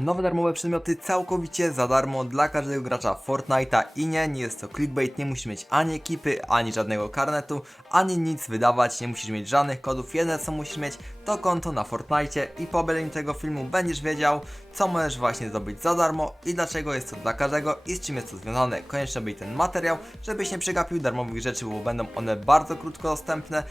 Nowe darmowe przedmioty całkowicie za darmo dla każdego gracza Fortnite'a i nie, nie jest to clickbait, nie musisz mieć ani ekipy, ani żadnego karnetu, ani nic wydawać, nie musisz mieć żadnych kodów, jedyne co musisz mieć to konto na Fortnite i po obejrzeniu tego filmu będziesz wiedział, co możesz właśnie zdobyć za darmo i dlaczego jest to dla każdego i z czym jest to związane. Koniecznie być ten materiał, żebyś nie przegapił darmowych rzeczy, bo będą one bardzo krótko dostępne,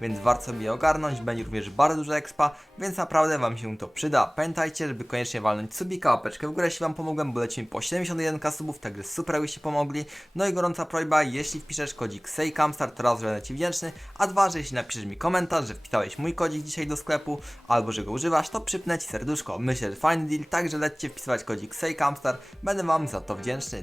więc warto je ogarnąć, będzie również bardzo dużo expa, więc naprawdę Wam się to przyda. Pamiętajcie, żeby koniecznie walnąć subika, łapeczkę w górę, jeśli Wam pomogłem, bo lecimy po 71 subów, także super jakbyście pomogli. No i gorąca prośba, jeśli wpiszesz kodzik SEJCAMSTAR, to raz, będę Ci wdzięczny, a dwa, że jeśli napiszesz mi komentarz, że wpisałeś mój kodzik dzisiaj do sklepu, albo że go używasz, to przypnę Ci serduszko. Myślę, że fajny deal, także lećcie wpisywać kodzik SEJCAMSTAR, będę Wam za to wdzięczny.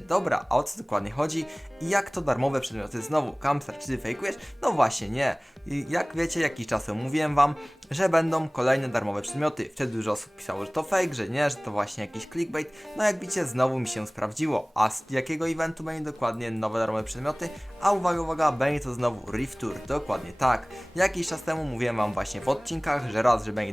Dobra, a o co dokładnie chodzi i jak to darmowe przedmioty znowu? Camstar, czy Ty fejkujesz? No właśnie nie. Jak wiecie, jakiś czas temu mówiłem Wam, że będą kolejne darmowe przedmioty. Wtedy dużo osób pisało, że to fake, że nie, że to właśnie jakiś clickbait. No jak widzicie, znowu mi się sprawdziło. A z jakiego eventu będzie dokładnie nowe darmowe przedmioty? A uwaga, uwaga, będzie to znowu Rift Tour. Dokładnie tak. Jakiś czas temu mówiłem Wam właśnie w odcinkach, że raz, że będzie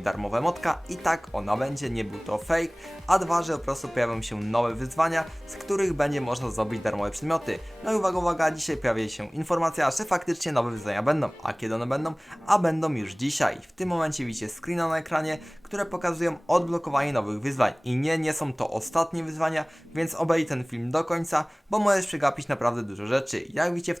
darmowa motka i tak ona będzie, nie był to fake. A dwa, że po prostu pojawią się nowe wyzwania, z których będzie można zdobyć darmowe przedmioty. No i uwaga, uwaga, dzisiaj pojawi się informacja, że faktycznie nowe wyzwania będą. A kiedy one będą? A będą już dzisiaj. W tym momencie widzicie screena na ekranie, które pokazują odblokowanie nowych wyzwań. I nie, nie są to ostatnie wyzwania, więc obejrzyj ten film do końca, bo możesz przegapić naprawdę dużo rzeczy. Jak widzicie w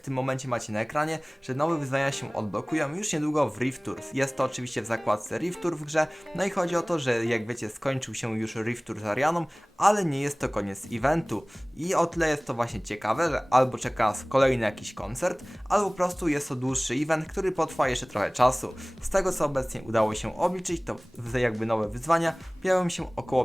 tym momencie macie na ekranie, że nowe wyzwania się odblokują już niedługo w Rift Tours. Jest to oczywiście w zakładce Rift Tour w grze, no i chodzi o to, że jak wiecie skończył się już Rift Tour z Arianą, ale nie jest to koniec eventu. I o tyle jest to właśnie ciekawe, że albo czeka nas kolejny jakiś koncert, albo po prostu jest to dłuższy event, który potrwa jeszcze trochę czasu. Z tego co obecnie udało się obliczyć, to w- nowe wyzwania pojawią się około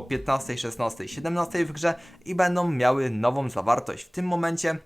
15, 16, 17 w grze i będą miały nową zawartość. W tym momencie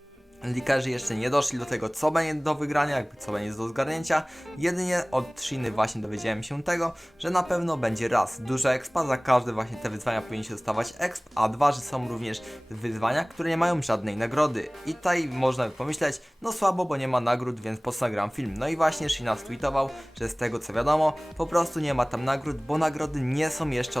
Likerzy jeszcze nie doszli do tego, co będzie do wygrania, jakby co będzie do zgarnięcia. Jedynie od Shiny właśnie dowiedziałem się tego, że na pewno będzie raz duża expa, za każde właśnie te wyzwania powinien się dostawać exp, a dwa, że są również wyzwania, które nie mają żadnej nagrody. I tutaj można by pomyśleć, no słabo, bo nie ma nagród, więc po co nagram film. No i właśnie Shina tweetował, że z tego co wiadomo, po prostu nie ma tam nagród, bo nagrody nie są jeszcze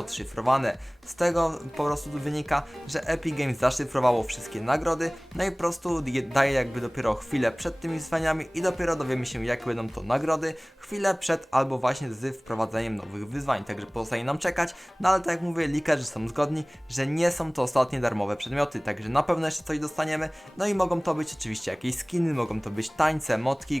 odszyfrowane. Z tego po prostu wynika, że Epic Games zaszyfrowało wszystkie nagrody, no i po prostu je daje jakby dopiero chwilę przed tymi wyzwaniami i dopiero dowiemy się jakie będą to nagrody, chwilę przed albo właśnie z wprowadzeniem nowych wyzwań, także pozostaje nam czekać, no ale tak jak mówię, likerzy są zgodni, że nie są to ostatnie darmowe przedmioty, także na pewno jeszcze coś dostaniemy, no i mogą to być oczywiście jakieś skiny, mogą to być tańce, motki,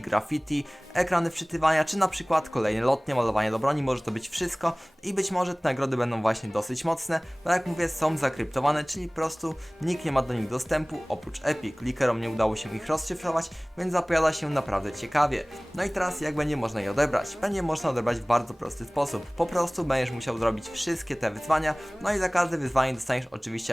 graffiti, ekrany wczytywania, czy na przykład kolejne lotnie, malowanie do broni, może to być wszystko i być może te nagrody będą właśnie dosyć mocne, bo jak mówię, są zakryptowane, czyli po prostu nikt nie ma do nich dostępu oprócz Epic. Likerom nie udało się ich rozszyfrować, więc zapowiada się naprawdę ciekawie. No i teraz jak będzie można je odebrać? Będzie można odebrać w bardzo prosty sposób. Po prostu będziesz musiał zrobić wszystkie te wyzwania, no i za każde wyzwanie dostaniesz oczywiście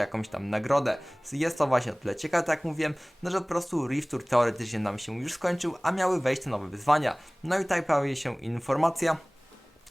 jakąś tam nagrodę. Jest to właśnie o tyle ciekawe, tak jak mówiłem, no że po prostu Rift Tour teoretycznie nam się już skończył, a miały wejść te nowe wyzwania. No i tutaj pojawi się informacja,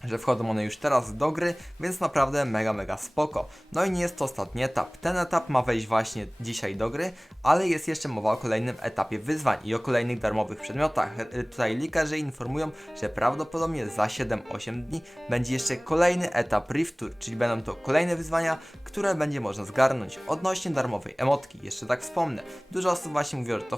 że wchodzą one już teraz do gry, więc naprawdę mega, mega spoko. No i nie jest to ostatni etap. Ten etap ma wejść właśnie dzisiaj do gry, ale jest jeszcze mowa o kolejnym etapie wyzwań i o kolejnych darmowych przedmiotach. E, Tutaj likerzy informują, że prawdopodobnie za 7-8 dni będzie jeszcze kolejny etap Rift Tour, czyli będą to kolejne wyzwania, które będzie można zgarnąć. Odnośnie darmowej emotki, jeszcze tak wspomnę. Dużo osób właśnie mówiło, że to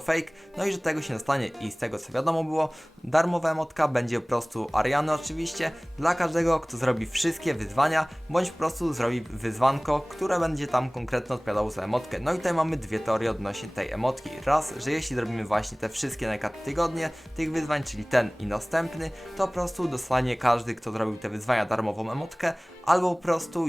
fake, no i że tego się nie stanie i z tego co wiadomo było, darmowa emotka będzie po prostu Ariany oczywiście, dla każdego, kto zrobi wszystkie wyzwania, bądź po prostu zrobi wyzwanko, które będzie tam konkretnie odpowiadało za emotkę. No i tutaj mamy dwie teorie odnośnie tej emotki. Raz, że jeśli zrobimy właśnie te wszystkie na przykład tygodnie tych wyzwań, czyli ten i następny, to po prostu dostanie każdy, kto zrobił te wyzwania darmową emotkę, albo po prostu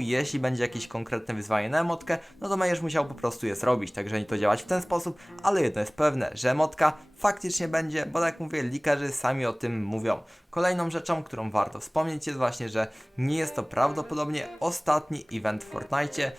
jeśli będzie jakieś konkretne wyzwanie na emotkę, no to będziesz musiał po prostu je zrobić, także nie to działać w ten sposób, ale jedno jest pewne, że emotka faktycznie będzie, bo tak mówię, likerzy sami o tym mówią. Kolejną rzeczą, którą warto wspomnieć jest właśnie, że nie jest to prawdopodobnie ostatni event w Fortnite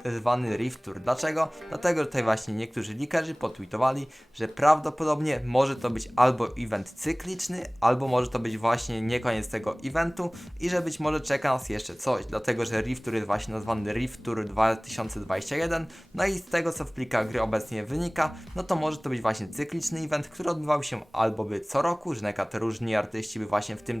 zwany Rift Tour. Dlaczego? Dlatego, że tutaj właśnie niektórzy likerzy potweetowali, że prawdopodobnie może to być albo event cykliczny, albo może to być właśnie nie koniec tego eventu i że być może czeka nas jeszcze coś, dlatego że Rift Tour jest właśnie nazwany Rift Tour 2021, no i z tego co w plikach gry obecnie wynika, no to może to być właśnie cykliczny event, który odbywał się albo by co roku, że na przykład różni artyści by właśnie w tym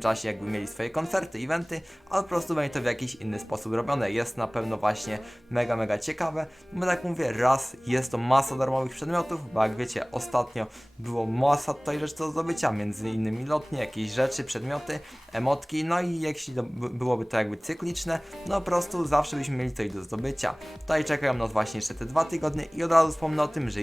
czasie jakby mieli swoje koncerty, eventy, ale po prostu będzie to w jakiś inny sposób robione. Jest na pewno właśnie mega, mega ciekawe. Bo tak mówię, raz jest to masa darmowych przedmiotów, bo jak wiecie, ostatnio było masa tutaj rzeczy do zdobycia, między innymi lotnie, jakieś rzeczy, przedmioty, emotki, no i jeśli byłoby to jakby cykliczne, no po prostu zawsze byśmy mieli coś do zdobycia. Tutaj czekają nas właśnie jeszcze te dwa tygodnie i od razu wspomnę o tym, że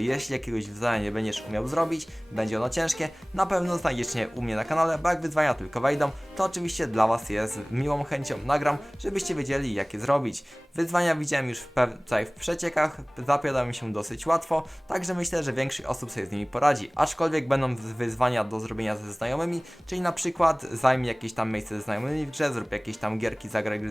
jeśli jakiegoś wyzwania nie będziesz umiał zrobić, będzie ono ciężkie, na pewno znajdziesz je u mnie na kanale, bo jak wyzwania tylko wejdą, to oczywiście dla Was jest miłą chęcią nagram, żebyście wiedzieli jak je zrobić. Wyzwania widziałem już w tutaj w przeciekach, zapowiadają się dosyć łatwo, także myślę, że większość osób sobie z nimi poradzi. Aczkolwiek będą wyzwania do zrobienia ze znajomymi, czyli na przykład zajmij jakieś tam miejsce ze znajomymi w grze, zrób jakieś tam gierki, zagraj gry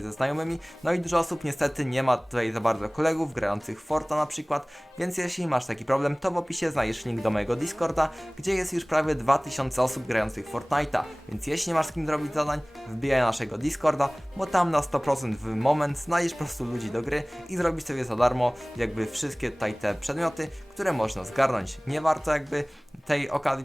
ze znajomymi. No i dużo osób niestety nie ma tutaj za bardzo kolegów grających Forta na przykład, więc jeśli masz taki problem, to w opisie znajdziesz link do mojego Discorda, gdzie jest już prawie 2000 osób grających Fortnite'a, więc jeśli nie masz z kim zrobić zadań, wbijaj na naszego Discorda, bo tam na 100% w moment znajdziesz po prostu ludzi do gry i zrobisz sobie za darmo jakby wszystkie tutaj te przedmioty, które można zgarnąć. Nie warto jakby tej okazji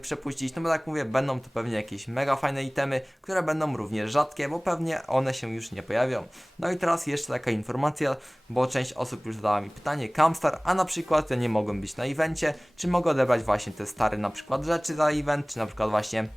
przepuścić, no bo tak mówię, będą to pewnie jakieś mega fajne itemy, które będą również rzadkie, bo pewnie one się już nie pojawią. No i teraz jeszcze taka informacja, bo część osób już zadała mi pytanie, Camstar, a na przykład ja nie mogłem być na evencie, czy mogę odebrać właśnie te stare na przykład rzeczy za event, czy na przykład właśnie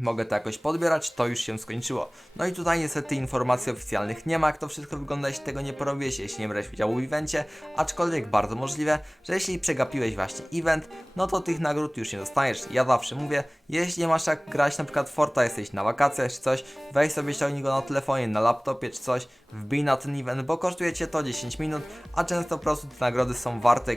mogę to jakoś podbierać, to już się skończyło. No i tutaj niestety informacji oficjalnych nie ma, jak to wszystko wygląda, jeśli tego nie porobiłeś, jeśli nie brałeś udziału w evencie, aczkolwiek bardzo możliwe, że jeśli przegapiłeś właśnie event, no to tych nagród już nie dostaniesz. Ja zawsze mówię, jeśli masz jak grać na przykład Forta, jesteś na wakacjach czy coś, weź sobie ściągnij go na telefonie, na laptopie czy coś, wbij na ten event, bo kosztuje Cię to 10 minut, a często po prostu te nagrody są warte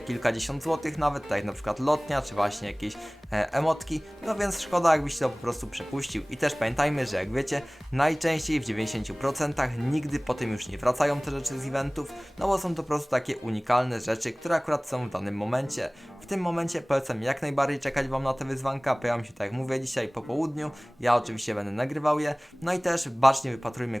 kilkadziesiąt złotych nawet, tak jak na przykład lotnia, czy właśnie jakieś e, emotki, no więc szkoda jakbyś to po prostu przepuścił. I też pamiętajmy, że jak wiecie, najczęściej w 90% nigdy potem już nie wracają te rzeczy z eventów, no bo są to po prostu takie unikalne rzeczy, które akurat są w danym momencie. Tym momencie polecam jak najbardziej czekać Wam na te wyzwanka, pojawią się tak jak mówię dzisiaj po południu, ja oczywiście będę nagrywał je, no i też bacznie wypatrujmy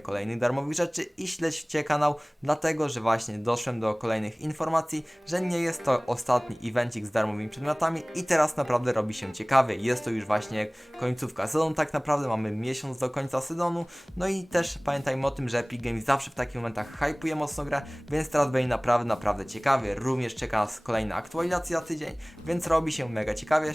kolejnych darmowych rzeczy i śledźcie kanał, dlatego że właśnie doszłem do kolejnych informacji, że nie jest to ostatni evencik z darmowymi przedmiotami i teraz naprawdę robi się ciekawie, jest to już właśnie końcówka sezonu, tak naprawdę mamy miesiąc do końca sezonu, no i też pamiętajmy o tym, że Epic Games zawsze w takich momentach hypuje mocno grę, więc teraz będzie naprawdę, naprawdę ciekawie, również czeka nas kolejna aktualizacja za tydzień, więc robi się mega ciekawie,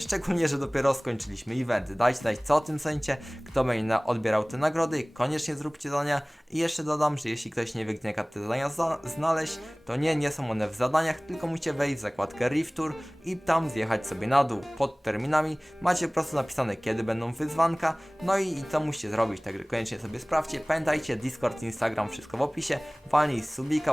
szczególnie, że dopiero skończyliśmy event. Dajcie znać co o tym sądzicie, kto będzie odbierał te nagrody, koniecznie zróbcie zadania i jeszcze dodam, że jeśli ktoś nie wie, gdzie te zadania za, znaleźć, to nie, nie są one w zadaniach, tylko musicie wejść w zakładkę Rift Tour i tam zjechać sobie na dół pod terminami. Macie po prostu napisane, kiedy będą wyzwanka, no i, i co musicie zrobić, także koniecznie sobie sprawdźcie. Pamiętajcie, Discord, Instagram, wszystko w opisie. Walnij subika,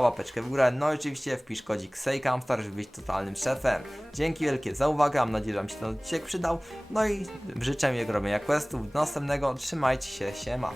łapeczkę w górę, no i oczywiście wpisz kodzik SEJCAMSTAR, żeby być totalnym szefem. Dzięki wielkie za uwagę, mam nadzieję, że Wam się ten odcinek przydał, no i życzę jego robienia questów. Do następnego, trzymajcie się, siema.